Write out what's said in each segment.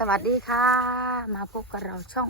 สวัสดีค่ะ มาพบกับเราช่อง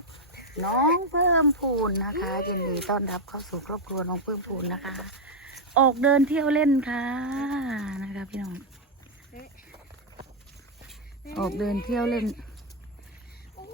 น้องเพิ่มพูนนะคะยินดีต้อนรับเข้าสู่ครอบครัวน้องเพิ่มพูนนะคะ ออกเดินเที่ยวเล่นค่ะนะคะพี่น้องออกเดินเที่ยวเล่น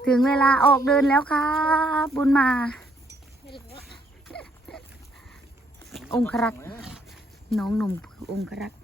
ถึงเวลาออกเดินแล้วครับบุญมา องครักษ์น้องหนุ่มคือองครักษ์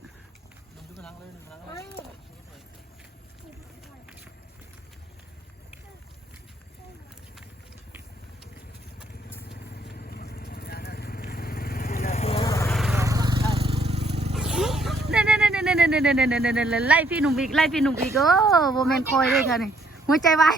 เดินเดินเนเดิเนไล่พี่หนุ่มอีกไล่พี่หนุ่มอีกโอ้โบแมนคอยเลยค่ะนี่หัวใจวาย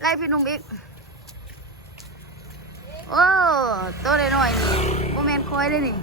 ไล่พี่หนุ่มอีกโอ้โตได้หน่อยนี่โบแมนคอยเลยนี่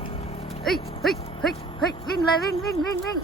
เฮ้ยเฮ้ยเฮ้ยเฮ้ยวิ่งเลยวิ่งวิ่งวิ่งวิ่ง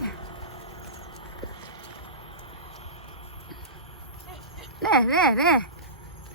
เน่เน่เน่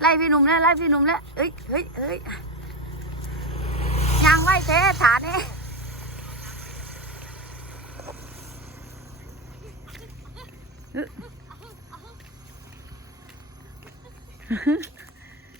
ไล่พี่หนุ่มเน่ไล่พี่หนุ่มแล้เฮ้ยเฮ้ยเฮ้ย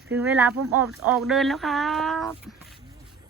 ถึงเวลาผมออกออกเดินแล้วครับ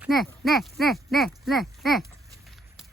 เน่เน่เน่เน่เน่เน่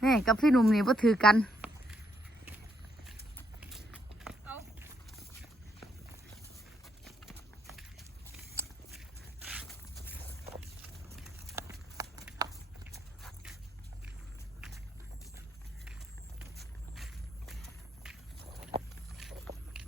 เน่กับพี่หนุ่มนี่ก็ถือกัน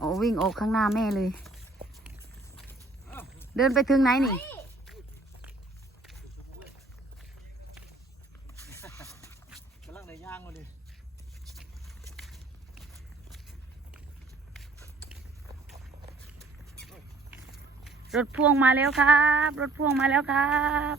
อ้วิ่งออกข้างหน้าแม่เลย เดินไปถึงไหนนี่ กำลังได้ย่างมาดิรถพ่วงมาแล้วครับ รถพ่วงมาแล้วครับ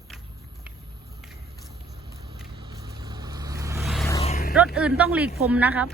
รถอื่นต้องหลีกผมนะครับ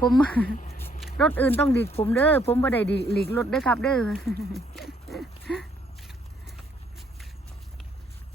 ผม รถอื่นต้องหลีกผมเด้อผมไ่ได้หลีกรถเด้อครับ เด้อ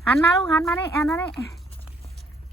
หันมาลูกหันมานี่หันมานี่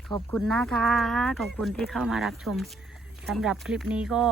ขอบคุณนะคะ ขอบคุณที่เข้ามารับชมสำหรับคลิปนี้ก็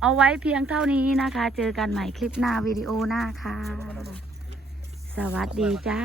เอาไว้เพียงเท่านี้นะคะ เจอกันใหม่คลิปหน้าวิดีโอหน้าค่ะ สวัสดีจ้า